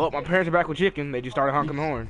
Well, my parents are back with chicken. They just started honking the horn.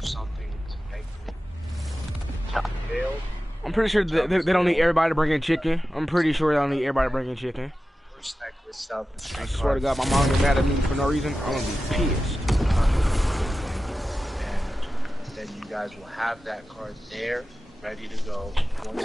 Something to make failed. I'm pretty sure they, they, they don't need everybody to bring in chicken. I'm pretty sure they don't need everybody to bring in chicken. First night with South and I swear to God, my mom get mad at me for no reason. I'm gonna be pissed. And then you guys will have that card there, ready to go.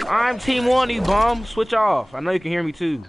I'm Team One, you bum. Switch off. I know you can hear me too.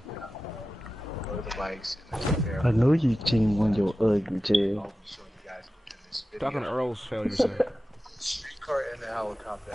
Go to the bikes and take care of I know you team one your ugly tail. You guys within this. Talking to Earl's failure. Sir. Streetcar and the helicopter.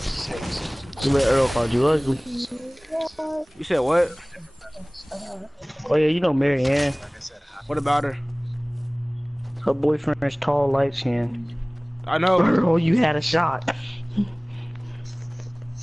Six. You let Earl call you ugly. You said what? Oh yeah, you know Mary Ann. Like I said, I- What about her? Her boyfriend is tall, light skinned. I know, Earl, you had a shot.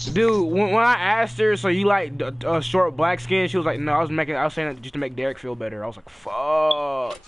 Dude. When, when I asked her, so you like a uh, short black skin? She was like, no. I was making. I was saying it just to make Derek feel better. I was like, fuck.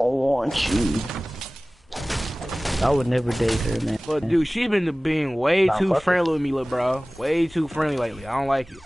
I want you. I would never date her, man. But dude, she's been being way Nah, too fuck her. friendly with me, little bro. Way too friendly lately. I don't like it.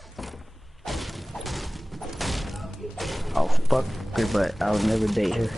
I'll fuck her, but I would never date her.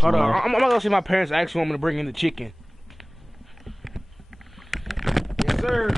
Hold on, I'm, I'm gonna go see my parents. Actually, want me to bring in the chicken. Yes, sir.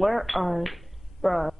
Where are, bruh?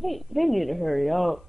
They, they need to hurry up.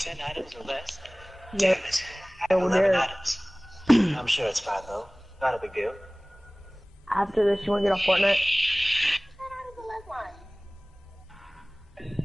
Ten items or less? Yep. Damn it. Over Eleven items. I'm sure it's fine though. Not a big deal. After this, you wanna get off Fortnite?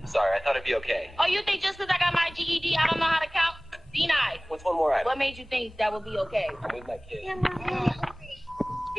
Sorry, I thought it'd be okay. Oh, you think just because I got my GED, I don't know how to count? D9. What's one more item? What made you think that would be okay? I'm with my kid.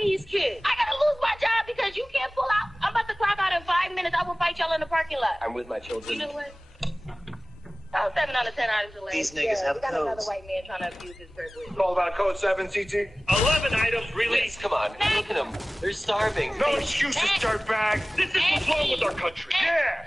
These kids. I gotta lose my job because you can't pull out. I'm about to clock out in five minutes. I will fight y'all in the parking lot. I'm with my children. You children. know what? I was seven out of ten items away. These niggas yeah, have we got another codes. white man trying to abuse his privilege. all about code 7, CT? 11 items, release! Come on, look at them. They're starving. No excuses, dirtbag. This is what's wrong with our country. Yeah.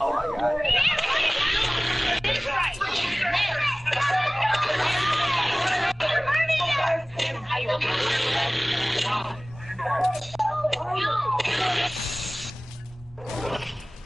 Oh my god.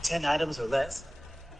Ten items or less?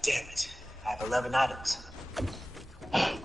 Damn it. I have eleven items. Uh,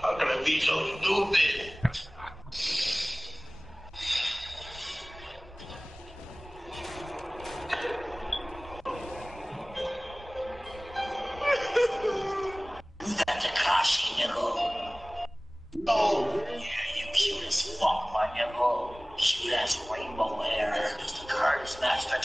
How can I be so stupid?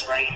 un no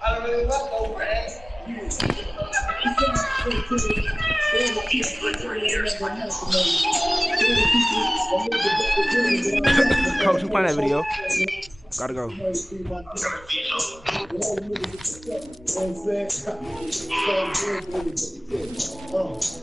I don't really want no. Coach, who playing that video? Gotta go. it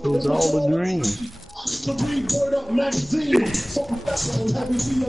was all a dream.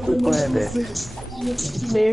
Quit playing that. Me.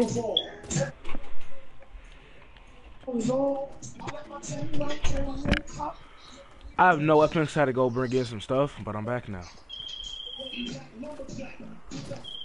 I have no weapons. Had to go bring in some stuff, but I'm back now.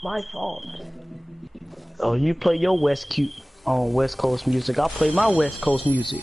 My fault. Oh, you play your West cute on oh, West Coast music. I play my West Coast music.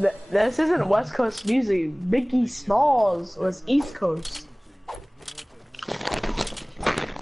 Th- this isn't West Coast music. Biggie Smalls was East Coast.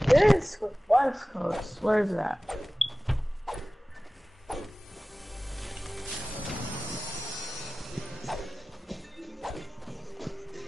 This was West Coast. Where's that?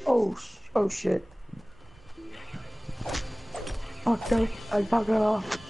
Oh, oh shit. Oh, no, I fucked it off.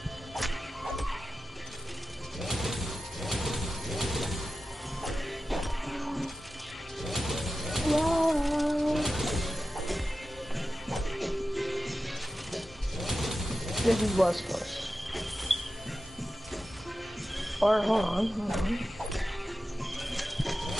Or hold on, hold on.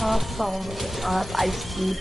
Uh, phone. Uh, Ice Cube.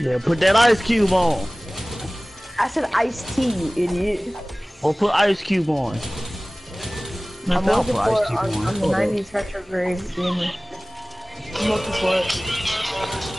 Yeah, put that ice cube on. I said Ice-T, you idiot. Or put ice cube on. I'm looking for Ice Cube on, on. on the 90s retrograde gaming. I'm looking for it.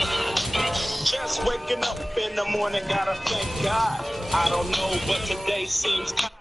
Waking up in the morning, gotta thank God. I don't know, but today seems kind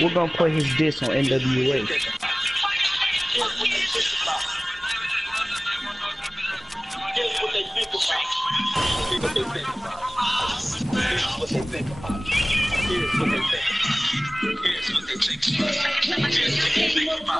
We're gonna play his diss on NWA. What they think what they think what they think what they think what they think what they think what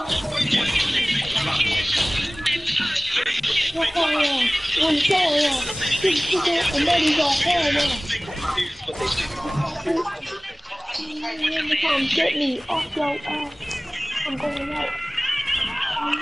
they think.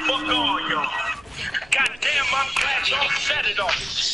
Fuck all y'all. Goddamn, I'm glad y'all set it off.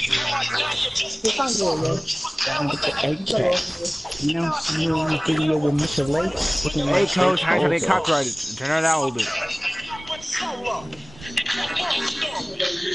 Just not good, man. Down with the egg check. You know, see you on the video with Mr. Lake. Looking Hey, like coach, how can they copyrighted? Turn it down a little bit. solo.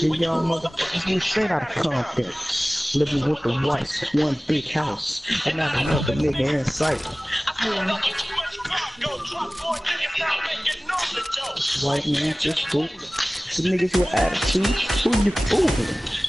Y'all who straight out of Compton. Living with the whites, one big house, and not another nigga in sight. White man just fool. The niggas with attitude, who you fooling?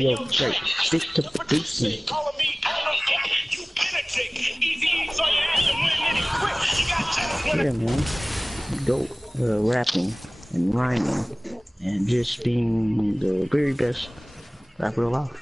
Losing. Hey Drake, stick to producing. Calling me on the you penetrate. Easy eats your ass and win any quick. You got just one Yeah, man. Dope, uh, rapping and rhyming and just being the very best rapper alive.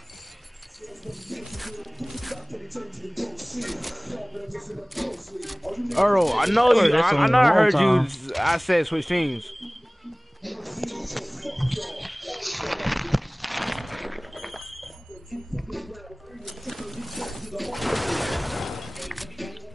Earl, I know you. that's I, on I a know I heard you. I said switch teams.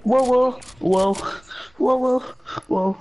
Whoa, whoa, whoa, whoa, whoa, whoa.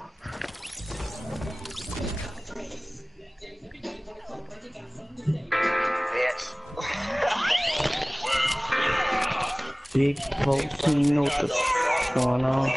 Big volcano, what the f going on?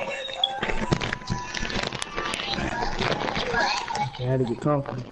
I had to get comfortable.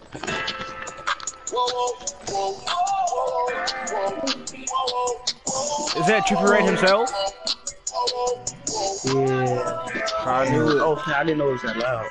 Is that Trippie Redd himself? Yeah. I knew it. Oh, I didn't know it was that loud.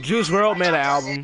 Juice WRLD made an album.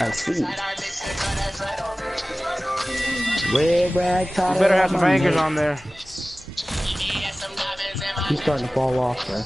I see. Red rag You tied better have some my bangers neck. on there. He's starting to fall off, man.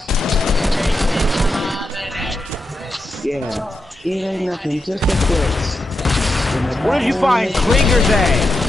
Yeah, it ain't nothing, just a flex. Where did you find Klingers at?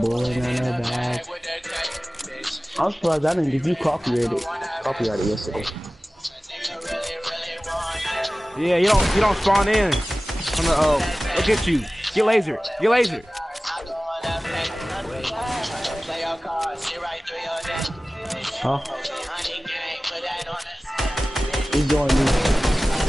Boy, on that bag. I'm surprised I didn't get you copyrighted. Copyrighted yesterday. Yeah, you don't you don't spawn in. From the oh, look at you. Get laser. Get laser. Huh? He's doing me.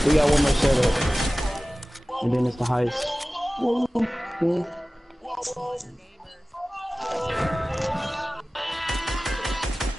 We got one more setup. And then it's the heist. Yeah.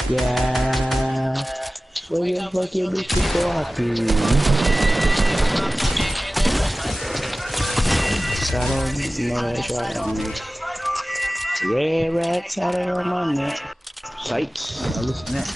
Yeah. Well, you fucking bitch is so happy. Saddle my right on me. Yeah, rat on my neck. Tight. I listen that.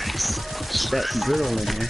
That griddle in there.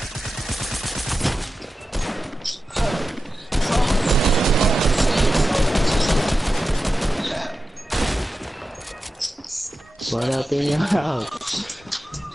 What up in your house?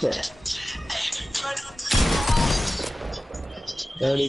Dirty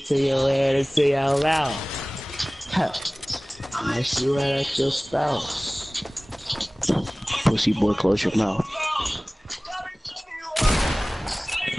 to your head and to your mouth. Huh. Unless you right at your spouse. Pussy boy, close your mouth.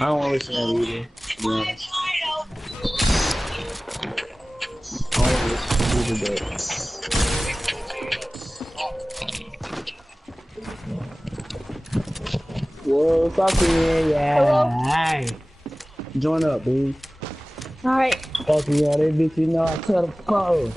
I don't want to listen to that either. to Oh, fucking yeah. Hey. Join up, dude. Alright. Fucking yeah, that bitch, you know I cut the pole.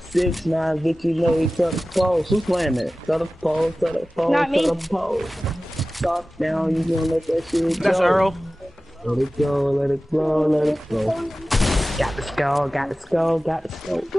Six nine, bitch, you know he cut the pole. Who's playing that? Cut the pole, cut the pole, Not cut me. the pole. Stop down, you gonna let that shit That's go. Earl. Let it go, let it go, let it go. Got the skull, got the skull, got the skull. Put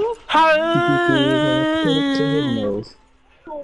it to.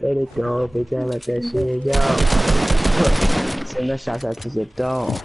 Let it go, bitch, I let that shit go. Send the shots out to your dome.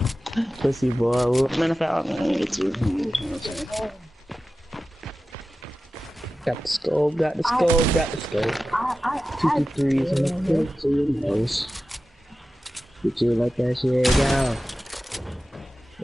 Pussy boy, man, if I I'm gonna get you. Got the skull, got the skull, got the skull. Two, two, threes, and I put it to your nose. Bitch, you let that shit go.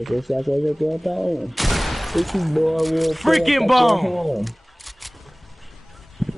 If it's like a girl bone. Pussy boy will Freaking up at bone. your home.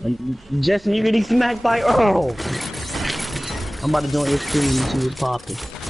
And Justin, you getting smacked by Earl. I'm about to join your stream and see what's popping.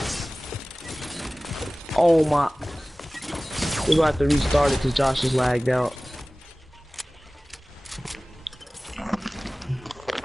Oh my. We're have to restart it because Josh is lagged out.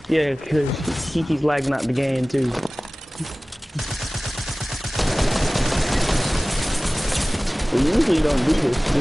Yeah, because he keeps lagging out the game too. We usually don't do this. do?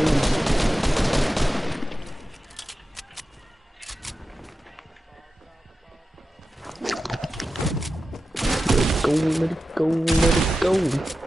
Let it go, let it go, let it go.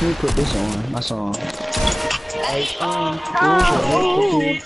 Let me put this on, my song. Hey, um, ooh, hey,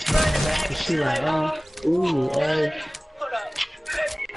she like, um, ooh, hey.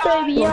Baby. Ooh.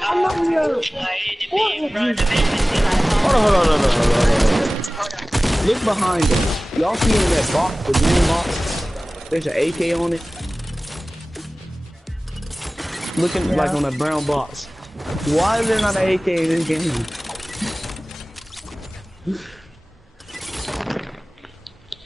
I'm not your. Hold on, hold on, hold on, hold on, hold on. Look behind us. Y'all see in that box, the green box? There's an AK on it. Looking like on a brown box. Why is there not an AK in this game?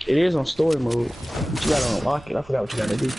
It is on story mode. But you gotta unlock it. I forgot what you gotta do.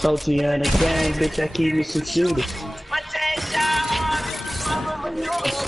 Salty on the gang, bitch, I keep me some shooters.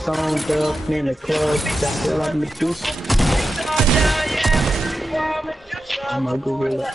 Stoned up in the club, got it like Medusa. I'm a gorilla.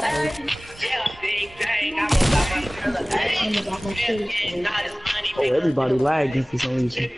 Oh, everybody lagging for some reason.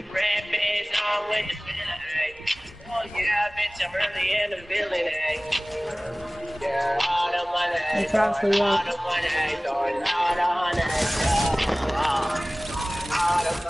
I'm trying to figure out.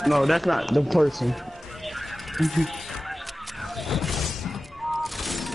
No, that's not the person.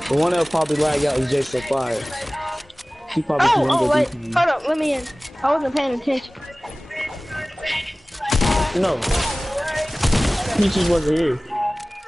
the one that'll probably lag out is Jason Fire. He probably Oh, can oh, wait. Hold up, let me in. I wasn't paying attention. No. He just wasn't here.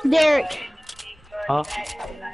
Derek, Huh?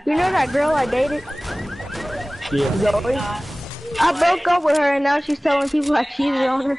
you know that girl I dated? Yeah. Zoe? I broke up with her and now she's telling people I cheated on her.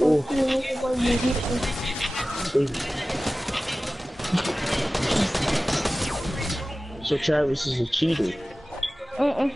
Oh, so Travis is a cheater. Mm-mm.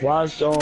Why is um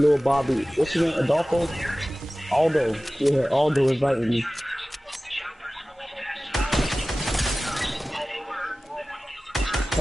little Bobby? What's his name? Adolfo? Aldo. Yeah, Aldo inviting me.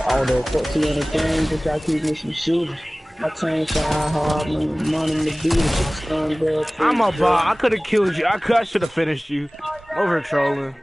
Aldo, 14 on the game, but I keep me some shooters. My team try hard, money, to beat it. I'm a bot. I could have killed you. I could. I should have finished you. Over trolling.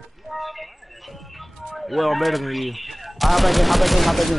Well, better than you. Hop back in, hop back in, hop back in.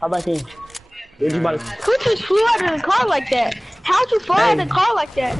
Hop back in. Where'd you about to Who just flew out of the car like that? How'd you fly out of the car like that?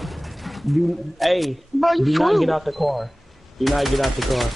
do, hey, Bro, you do not get out the car. Do not get out the car.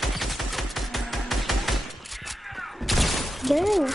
Damn.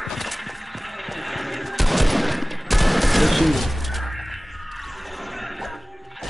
Shooting.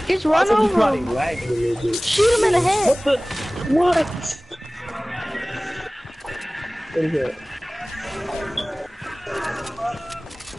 Just run over him. lagged a little bit. Shoot him in the head. What the? What? What is that?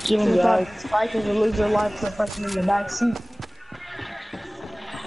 Kill him, guys. Spike is a loser life for the person in the back seat.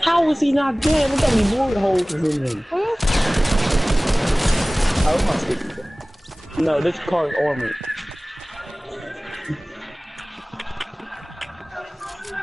How was he not dead? Look how many bullet holes is in him. Hmm? How am I sticking there? No, this car is armored.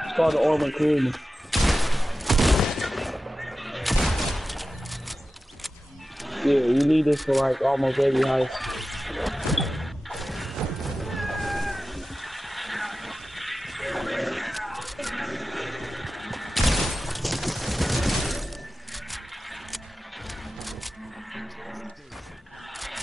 It's called the armored Kuruma. Yeah, you need this for like almost every house.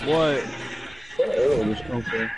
What? Oh, this come from?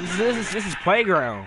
This is, this is, this is playground.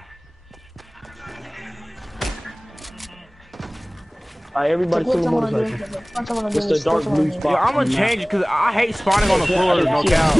Alright, everybody to What the y'all wanna motorcycle. What y'all wanna do? It's the dark What y'all wanna blue spot. Yo, I'm gonna change it because I hate spawning on the floor. No count.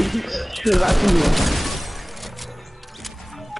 Cause I see you.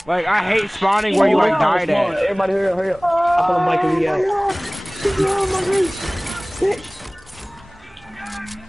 Like I hate spawning where you like died at. Everybody hurry up, hurry up. I put a mic and we out.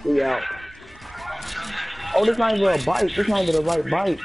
We out. Oh, this not even a bite. This not even the right bite.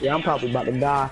Yeah, I'm probably about to die.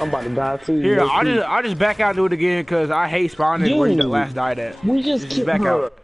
I'm about to die too. Here, I'll just I'll just back out and do it again because I hate spawning where you Dude. last died at. We just Just killed back her. out.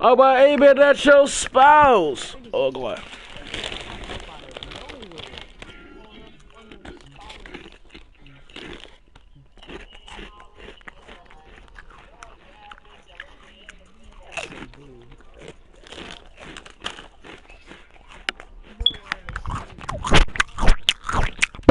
Oh, but hey, man, that's your spouse. Oh, God.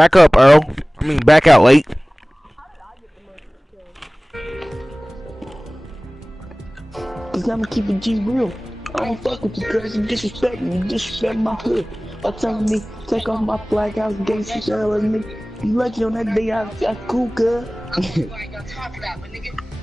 Back up, Earl. I mean, back out late. Cause I'ma keep it G real. I don't fuck with you cause you disrespect me, you disrespect my hood. By telling me, take off my flag house gangsta telling me, you lucky on that day I got cool cuz.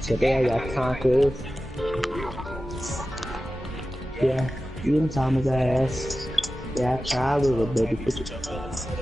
Today I got time cuz. Yeah, you in Thomas ass. Yeah, I tried a little baby.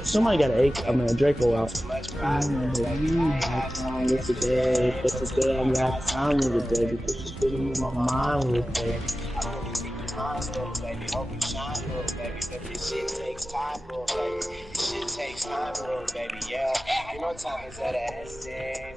Somebody got an A, I mean a Draco out. I remember you had time yesterday, but today I got time with it, baby. Put your shit in my mind with it.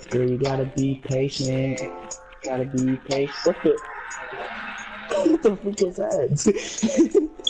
Girl, you gotta be patient. Gotta be patient. What the? What the freak is that?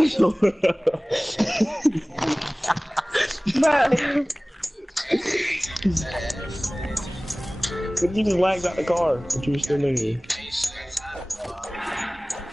But you just lagged out the car, but you were still in here.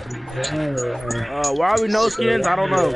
Uh, why are we no skins? I don't know.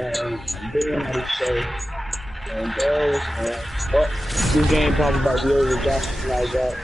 This game probably about to be over. Josh like that.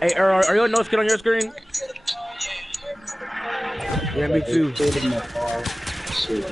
Hey, Earl, are you a no skin on your screen? Yeah, me too. Shit in my car. Shit.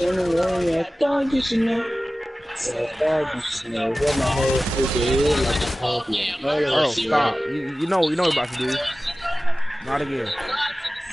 In the morning, I thought you should know. Yeah, I thought you should know. What my whole freaking head like a coffee. Earl, stop. You, you know, you know what you're about to do. Not again.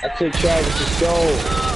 I took Travis to show.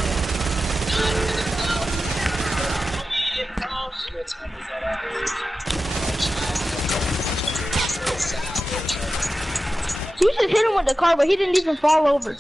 You just hit him with the car, but he didn't even fall over.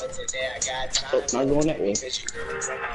Oh, not going that way.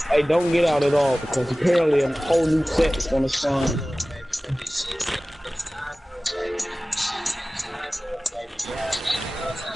Hey, don't get out at all because apparently a whole new set is gonna spawn.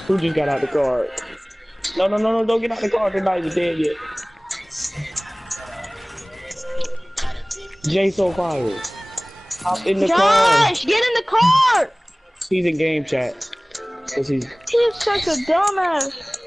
Who just got out the car? No, no, no, no, don't get out the car. They're not even dead yet. Jay so quiet. Hop in the car. Josh, get in the car! He's in game chat. Cause he's He's such a dumbass.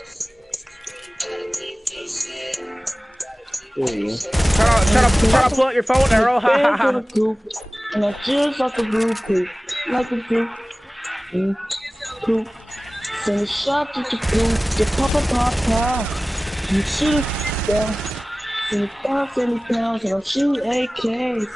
Try to, try to, try to pull out your phone, Earl. Dance in a coop, and I just like a blue coop, like a blue mm, coop. Send a shot to the coop, the pop pop pop pop. You shoot down, send it down, send it down, and I'm shooting AK.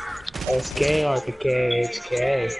SK or the KHK.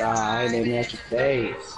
Ah, I ain't at your face.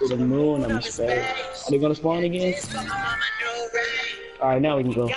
To the moon, I'm his face. Are they gonna spawn again? Alright, now we can go.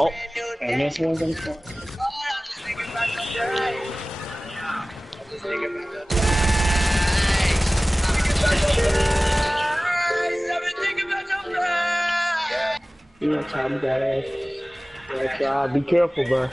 Oh, and this one's gonna. You know, Tom got ass. Like, uh, be careful, bro.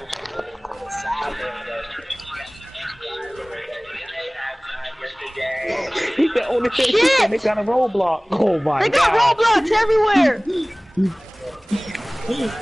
He's the only thing Shit! they got a roadblock. Oh my god. They got god. roadblocks everywhere.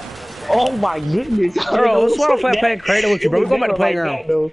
Oh my goodness. Earl, let's swap play playing Cradle with you, bro. We're going back to playground.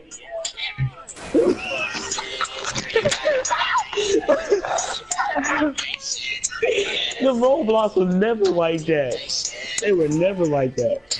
The roadblocks were never like that. They were never like that.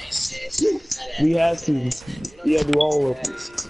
We had to. We had to do all of this.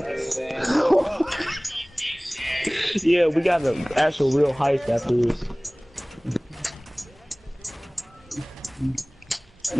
yeah, we got an actual real heist after this.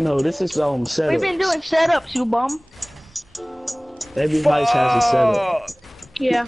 No, this is um We've been doing setups, you bum. Every heist has a setup. Yeah.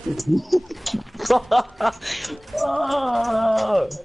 Ah.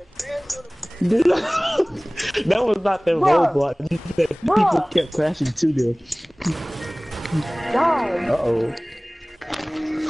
Dude, that was not the Bruh. roadblock. People Bruh. kept crashing to them. God. Uh oh.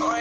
Oh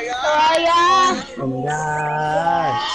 yeah. Oh my gosh.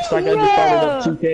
It's like I just started up 2K.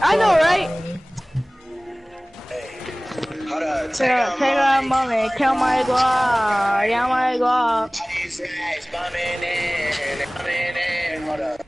I know, right? Hold up, uh, So, take a moment, count my guap, count my guap. These guys bumming in, bumming in. Hold up.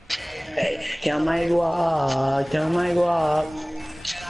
Hey, count my guap, count my guap.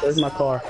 Where's my car?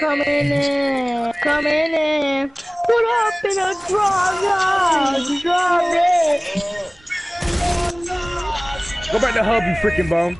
Coming in, coming in. Put up in a drop, drop, drop it. Go back to hub, you freaking bum.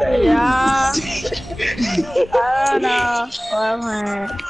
Yeah. I don't know. Well,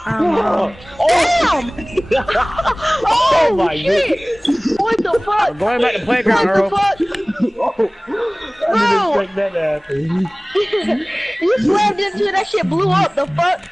I don't. Oh, oh my shit! goodness. What the fuck? We're going back to playground, What the fuck? Oh, I didn't expect that to happen. you slammed into it, that shit blew up. The fuck?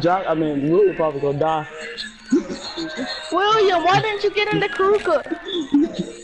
Jock, I mean, Lou probably gonna die. William, why didn't you get in the Kuruma?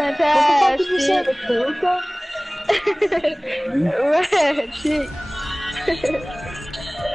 Fantastic. Red shit.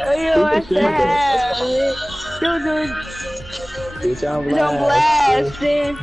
Oh, you want to have it? Do do Bitch, I'm don't blast. blast.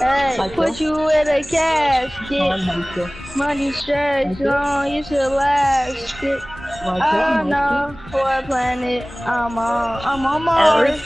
Hey, put you in a casket. Money stretch long, you should last it. I don't know what planet I'm on. I'm on Mars.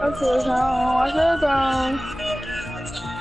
I'm so strong, I'm so strong.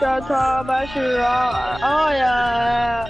So tall, but she raw. Oh yeah.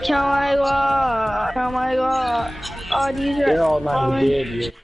Oh my god, oh my god. All these They're all not all even dead yet.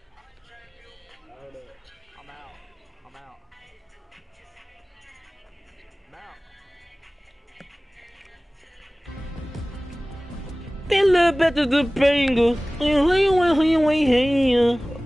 Tem lebeto do pengo.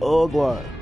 Oh, God.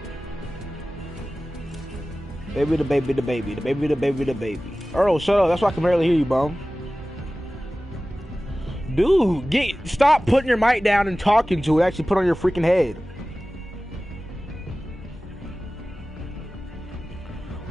Baby, the baby, the baby, the baby, the baby, the baby. Earl, shut up. That's why I can barely hear you, bum. Dude, get stop putting your mic down and talking to it. Actually, put on your freaking head.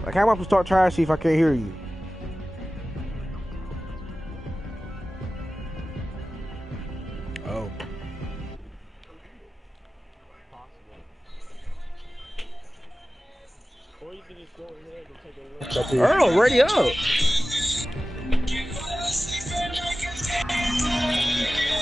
Like, how am I supposed to start trying to see if I can't hear you? Earl, ready up.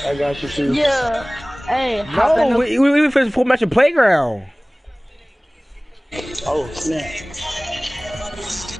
I got you too. Yeah. Hey, No, the- we, we, we finished full match of playground. Oh, snap.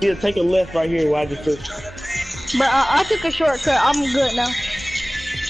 Yeah, take a left right here while I just took. But uh, I took a shortcut. I'm good now.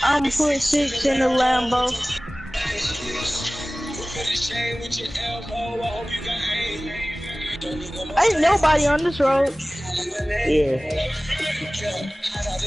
I'm put six in the Lambo. Ain't nobody on this road. Yeah.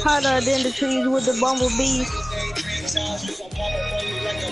Hotter than the trees with the bumblebees.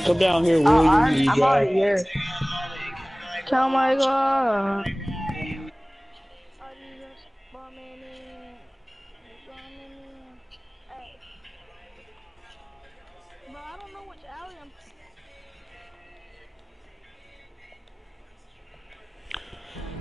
Come down here, Uh, William. I'm, you I'm guy. already here. Oh my god.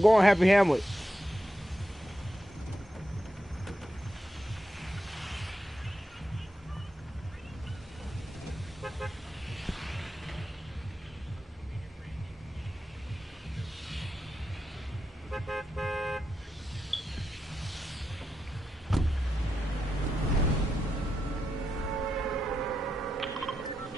We're going Happy Hamlet.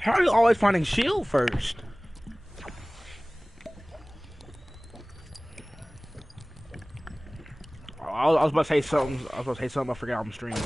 How are you always finding shield first? Oh, I was, about to say something. I was about to say something. I forgot I'm streaming.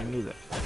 I knew that.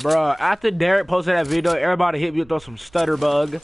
Bruh, after Derek posted that video, everybody hit me with some stutter bug.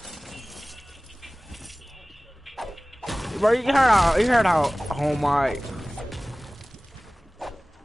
Bro, you heard how you heard how oh my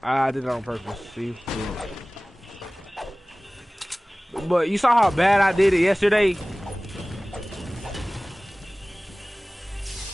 I did it on purpose, see? But you saw how bad I did it yesterday?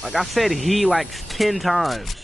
Like I said he like ten times.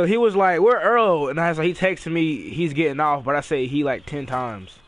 Cause he was like, "Where Earl?" And I was like, he texted me, he's getting off, but I say he like ten times.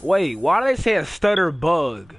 Wait, why do they say a stutter bug?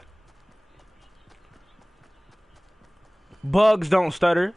Bugs don't stutter.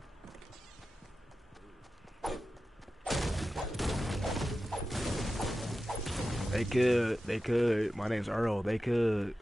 They could. They could. My name's Earl. They could.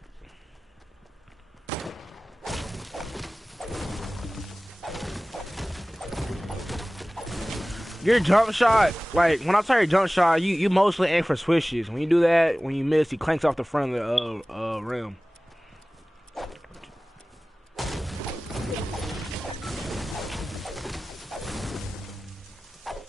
Your jump shot, like when I tell you jump shot, you you mostly aim for swishes. When you do that, when you miss, he clanks off the front of the uh, uh, rim.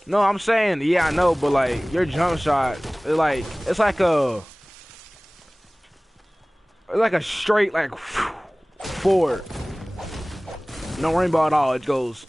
No, I'm saying, yeah, I know, but like your jump shot, it like it's like a, it's like a straight like forward. No rainbow at all. It goes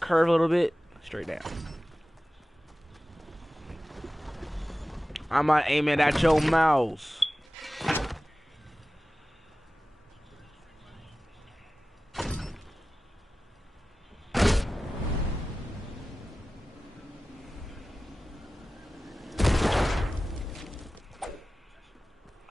curve a little bit, straight down. I'm not aiming at your mouse.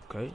Okay.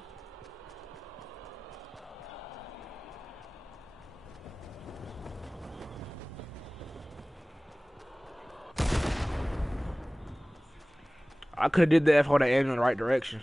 I could have did that if I would have aimed in the right direction.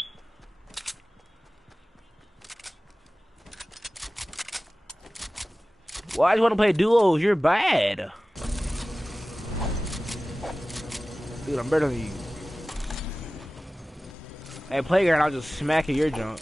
Why do you want to play duos? You're bad. Dude, I'm better than you. Hey, playground, I'll just smack at your junk.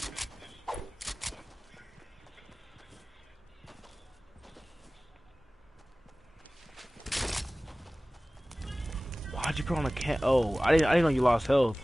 You put on a cat? Oh, I didn't. I didn't know you lost health.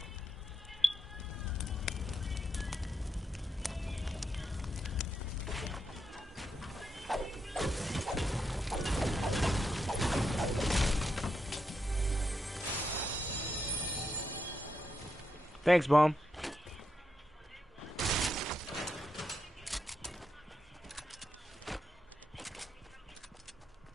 Thanks, Bomb.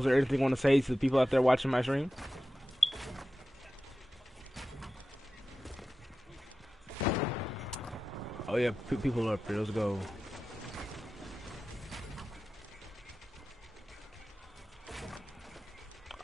So, Earl, is there anything you want to say to the people out there watching my stream? Oh yeah, pe- people are up here. Let's go.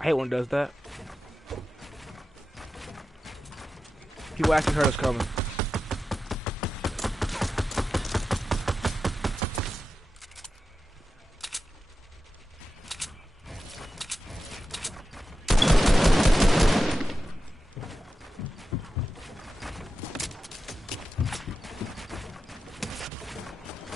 I hate when it does that. People actually heard us coming.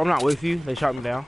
I'm not with you. They shot me down.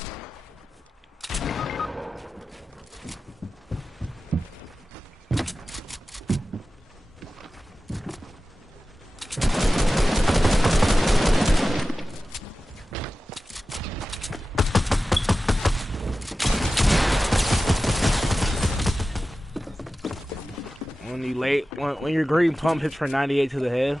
When you late, when, when your green pump hits for 98 to the head.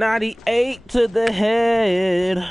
Ninety-eight to the head. What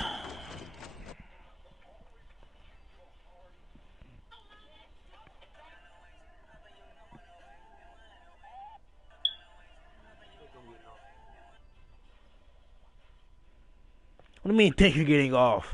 do you mean think you're getting off?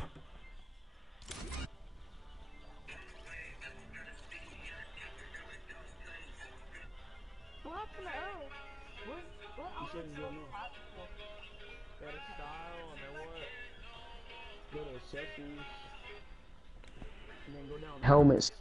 Helmets.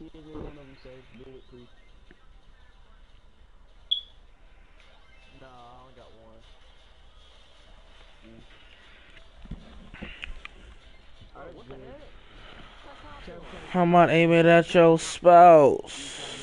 I'm not aiming at your spouse.